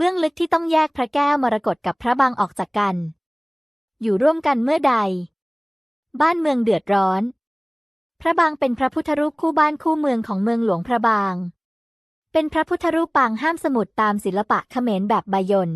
เบื้องลึกที่ต้องแยกพระแก้วมรกตกับพระบางออกจากกัน อยู่ร่วมกันเมื่อใด บ้านเมืองเดือดร้อน พระบางเป็นพระพุทธรูปคู่บ้านคู่เมืองของเมืองหลวงพระบาง เป็นพระพุทธรูปปางห้ามสมุดตามศิลปะเขมรแบบบายน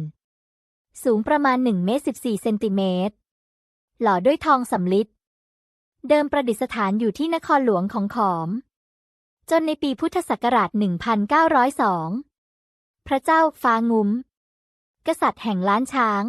สูงประมาณ1เมตร14เซนติเมตร หล่อด้วยทองสำลิด เดิมประดิษฐานอยู่ที่นครหลวงของขอม จนในปีพุทธศักราช 1902 พระเจ้าฟ้างุ้ม กษัตริย์แห่งล้านช้าง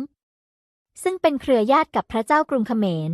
ซึ่งเป็นเครือญาติกับพระเจ้ากรุงเขมร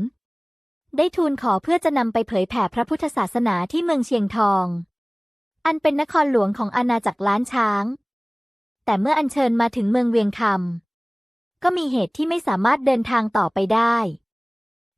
ได้ทูลขอเพื่อจะนำไปเผยแผ่พระพุทธศาสนาที่เมืองเชียงทอง อันเป็นนครหลวงของอาณาจักรล้านช้าง แต่เมื่ออัญเชิญมาถึงเมืองเวียงคำก็มีเหตุที่ไม่สามารถเดินทางต่อไปได้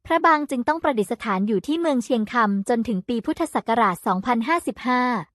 พระบางจึงต้องประดิษฐานอยู่ที่เมืองเชียงคำจนถึงปีพุทธศักราช 2055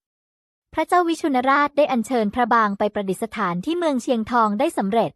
ระเจ้าวิชุนราชได้อัญเชิญพระบางไปประดิษฐานที่เมืองเชียงทองได้สำเร็จ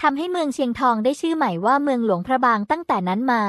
ทำให้เมืองเชียงทองได้ชื่อใหม่ว่าเมืองหลวงพระบางตั้งแต่นั้นมา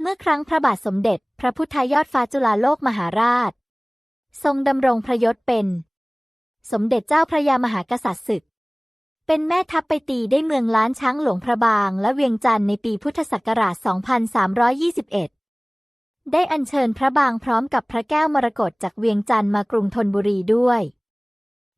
เมื่อครั้งพระบาทสมเด็จ พระพุทธยอดฟ้าจุฬาโลกมหาราช ทรงดำรงพระยศเป็น สมเด็จเจ้าพระยามหากษัตริย์ศึก เป็นแม่ทัพไปตีได้เมืองล้านช้างหลวงพระบางและเวียงจันทร์ในปีพุทธศักราช 2321 ได้อัญเชิญพระบางพร้อมกับพระแก้วมรกตจากเวียงจันทร์มากรุงธนบุรีด้วย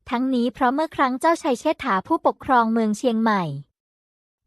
ทั้งนี้เพราะเมื่อครั้งเจ้าชัยเชษฐาผู้ปกครองเมืองเชียงใหม่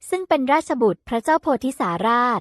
ซึ่งเป็นราชบุตรพระเจ้าโพธิสาราช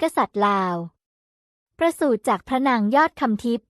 กษัตริย์ลาว ประสูติจากพระนางยอดคำทิพย์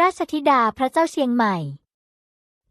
ราชธิดาพระเจ้าเชียงใหม่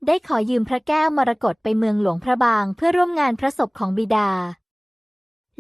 ได้ขอยืมพระแก้วมรกตไปเมืองหลวงพระบางเพื่อร่วมงานพระศพของบิดา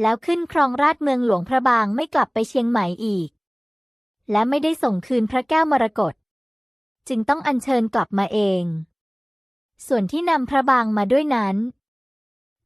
แล้วขึ้นครองราชเมืองหลวงพระบางไม่กลับไปเชียงใหม่อีก และไม่ได้ส่งคืนพระแก้วมรกตจึงต้องอัญเชิญกลับมาเอง ส่วนที่นำพระบางมาด้วยนั้น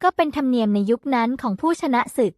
ก็เป็นธรรมเนียมในยุคนั้นของผู้ชนะศึก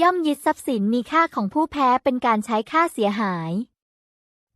ย่อมยึดทรัพย์สินมีค่าของผู้แพ้เป็นการใช้ค่าเสียหาย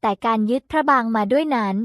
แต่การยึดพระบางมาด้วยนั้น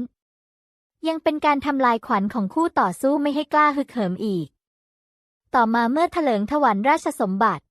ยังเป็นการทำลายขวัญของคู่ต่อสู้ไม่ให้กล้าฮึกเหิมอีก ต่อมาเมื่อเถลิงถวันราชสมบัติ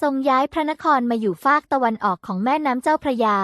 ทรงย้ายพระนครมาอยู่ฟากตะวันออกของแม่น้ำเจ้าพระยา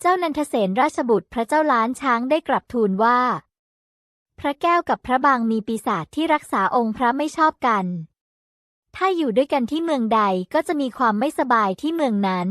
เจ้านันทเสนราชบุตรพระเจ้าล้านช้างได้กลับทูลว่า พระแก้วกับพระบางมีปีศาจที่รักษาองค์พระไม่ชอบกัน ถ้าอยู่ด้วยกันที่เมืองใดก็จะมีความไม่สบายที่เมืองนั้น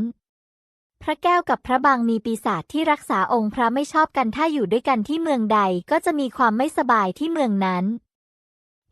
พระแก้วกับพระบางมีปีศาจที่รักษาองค์พระไม่ชอบกัน ถ้าอยู่ด้วยกันที่เมืองใดก็จะมีความไม่สบายที่เมืองนั้น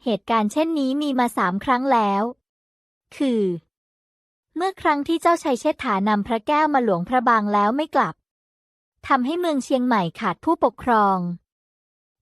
เหตุการณ์เช่นนี้มีมาสามครั้งแล้ว คือ เมื่อครั้งที่เจ้าชัยเชษฐานำพระแก้วมาหลวงพระบางแล้วไม่กลับทำให้เมืองเชียงใหม่ขาดผู้ปกครอง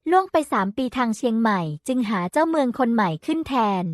ล่วงไปสามปีทางเชียงใหม่จึงหาเจ้าเมืองคนใหม่ขึ้นแทน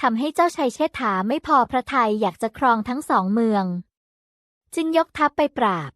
ทำให้เจ้าชัยเชษฐาไม่พอพระทัยอยากจะครองทั้งสองเมือง จึงยกทัพไปปราบ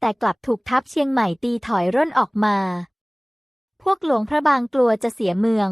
แต่กลับถูกทัพเชียงใหม่ตีถอยร่นออกมา พวกหลวงพระบางกลัวจะเสียเมือง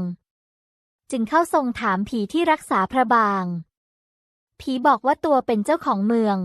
จึงเข้าทรงถามผีที่รักษาพระบาง ผีบอกว่าตัวเป็นเจ้าของเมือง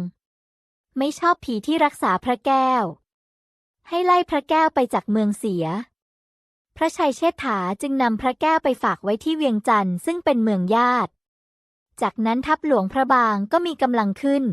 ไม่ชอบผีที่รักษาพระแก้ว ให้ไล่พระแก้วไปจากเมืองเสีย พระชัยเชษฐาจึงนำพระแก้วไปฝากไว้ที่เวียงจันทร์ซึ่งเป็นเมืองญาติ จากนั้นทัพหลวงพระบางก็มีกำลังขึ้น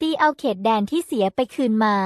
ตีเอาเขตแดนที่เสียไปคืนมา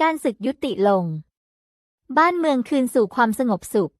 การศึกยุติลง บ้านเมืองคืนสู่ความสงบสุข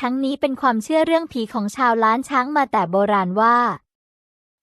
ทั้งนี้เป็นความเชื่อเรื่องผีของชาวล้านช้างมาแต่โบราณว่า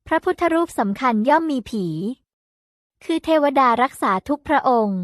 พระพุทธรูปสำคัญย่อมมีผี คือเทวดารักษาทุกพระองค์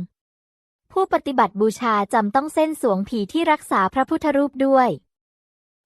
ผู้ปฏิบัติบูชาจำต้องเส้นสวงผีที่รักษาพระพุทธรูปด้วย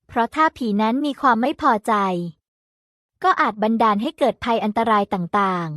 เพราะถ้าผีนั้นมีความไม่พอใจ ก็อาจบันดาลให้เกิดภัยอันตรายต่าง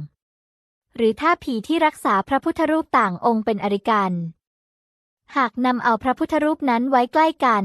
ๆ หรือถ้าผีที่รักษาพระพุทธรูปต่างองค์เป็นอริกัน หากนำเอาพระพุทธรูปนั้นไว้ใกล้กัน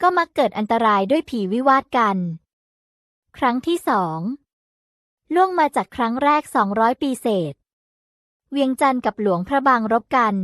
ก็มักเกิดอันตรายด้วยผีวิวาทกัน ครั้งที่สอง ล่วงมาจากครั้งแรก 200 ปีเศษ เวียงจันทร์กับหลวงพระบางรบกัน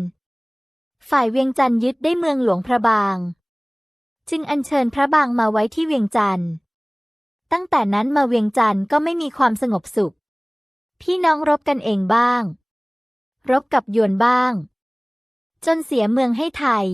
ฝ่ายเวียงจันทร์ยึดได้เมืองหลวงพระบาง จึงอัญเชิญพระบางมาไว้ที่เวียงจันทร์ตั้งแต่นั้นมาเวียงจันทร์ก็ไม่มีความสงบสุข พี่น้องรบกันเองบ้าง รบกับยวนบ้าง จนเสียเมืองให้ไทย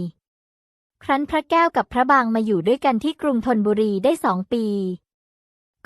ครั้นพระแก้วกับพระบางมาอยู่ด้วยกันที่กรุงธนบุรีได้สองปี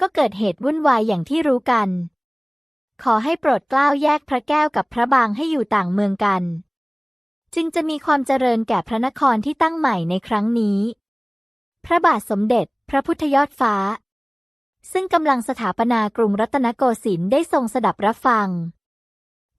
ก็เกิดเหตุวุ่นวายอย่างที่รู้กัน ขอให้โปรดเกล้าแยกพระแก้วกับพระบางให้อยู่ต่างเมืองกัน จึงจะมีความเจริญแก่พระนครที่ตั้งใหม่ในครั้งนี้ พระบาทสมเด็จพระพุทธยอดฟ้า ซึ่งกำลังสถาปนากรุงรัตนโกสินทร์ได้ทรงสดับรับฟัง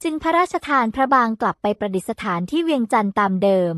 จึงพระราชทานพระบางกลับไปประดิษฐานที่เวียงจันทร์ตามเดิม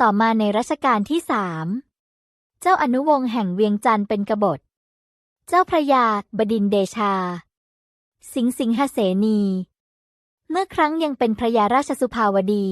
ต่อมาในรัชกาลที่สามเจ้าอนุวงศ์แห่งเวียงจันทร์เป็นกบฏ จ้าพระยาบดินเดชา สิงห์สิงหเสนี เมื่อครั้งยังเป็นพระยาราชสุภาวดี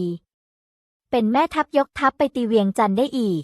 เป็นแม่ทัพยกทัพไปตีเวียงจันได้อีก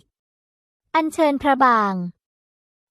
อัญเชิญพระบาง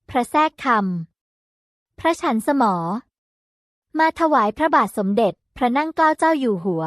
พระแทรกคำ พระฉันสมอ มาถวายพระบาทสมเด็จพระนั่งเกล้าเจ้าอยู่หัว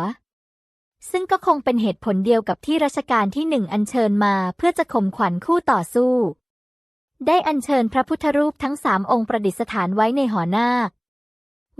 ซึ่งก็คงเป็นเหตุผลเดียวกับที่รัชกาลที่หนึ่งอัญเชิญมาเพื่อจะข่มขวัญคู่ต่อสู้ ได้อัญเชิญพระพุทธรูปทั้งสามองค์ประดิษฐานไว้ในหอนาค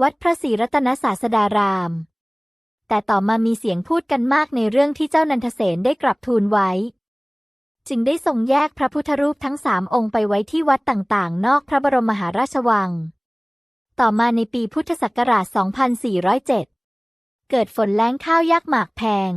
วัดพระศรีรัตนศาสดาราม แต่ต่อมามีเสียงพูดกันมากในเรื่องที่เจ้านันทเสนได้กลับทูลไว้ จึงได้ทรงแยกพระพุทธรูปทั้งสามองค์ไปไว้ที่วัดต่างๆ นอกพระบรมมหาราชวัง ต่อมาในปีพุทธศักราช 2407 เกิดฝนแล้งข้าวยากหมากแพง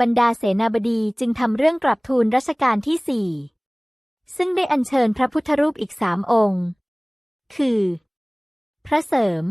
บรรดาเสนาบดีจึงทำเรื่องกลับทูลรัชกาลที่สี่ ซึ่งได้อัญเชิญพระพุทธรูปอีกสามองค์ คือ พระเสริม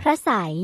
พระใสย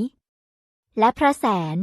และพระแสน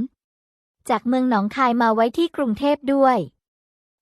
จากเมืองหนองคายมาไว้ที่กรุงเทพด้วย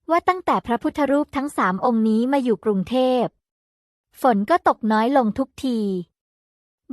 ว่าตั้งแต่พระพุทธรูปทั้งสามองค์นี้มาอยู่กรุงเทพ ฝนก็ตกน้อยลงทุกที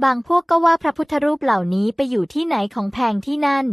บางพวกก็ว่าพระพุทธรูปเหล่านี้ไปอยู่ที่ไหนของแพงที่นั่น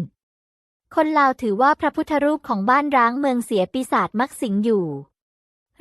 คนลาวถือว่าพระพุทธรูปของบ้านร้างเมืองเสียปีศาจมักสิงอยู่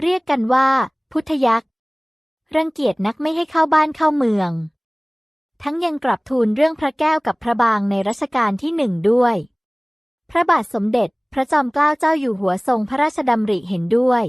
เรียกกันว่า พุทธยักษ์ รังเกียจนักไม่ให้เข้าบ้านเข้าเมือง ทั้งยังกลับทูลเรื่องพระแก้วกับพระบางในรัชกาลที่หนึ่งด้วย พระบาทสมเด็จพระจอมเกล้าเจ้าอยู่หัวทรงพระราชดำริเห็นด้วย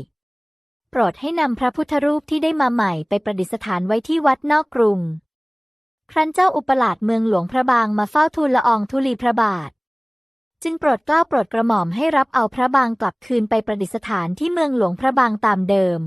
โปรดให้นำพระพุทธรูปที่ได้มาใหม่ไปประดิษฐานไว้ที่วัดนอกกรุง ครั้นเจ้าอุปราชเมืองหลวงพระบางมาเฝ้าทูลละอองธุลีพระบาท จึงโปรดเกล้าโปรดกระหม่อมให้รับเอาพระบางกลับคืนไปประดิษฐานที่เมืองหลวงพระบางตามเดิม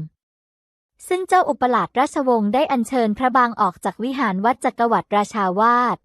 ซึ่งเจ้าอุปราชราชวงศ์ได้อัญเชิญพระบางออกจากวิหารวัดจักรวรรดิราชาวาส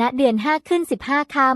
ณเดือนห้าขึ้นสิบห้าค่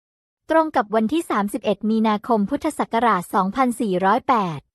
ำตรงกับวันที่ 31 มีนาคมพุทธศักราช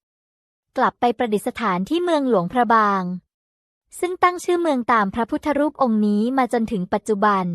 2408 กลับไปประดิษฐานที่เมืองหลวงพระบาง ซึ่งตั้งชื่อเมืองตามพระพุทธรูปองค์นี้มาจนถึงปัจจุบัน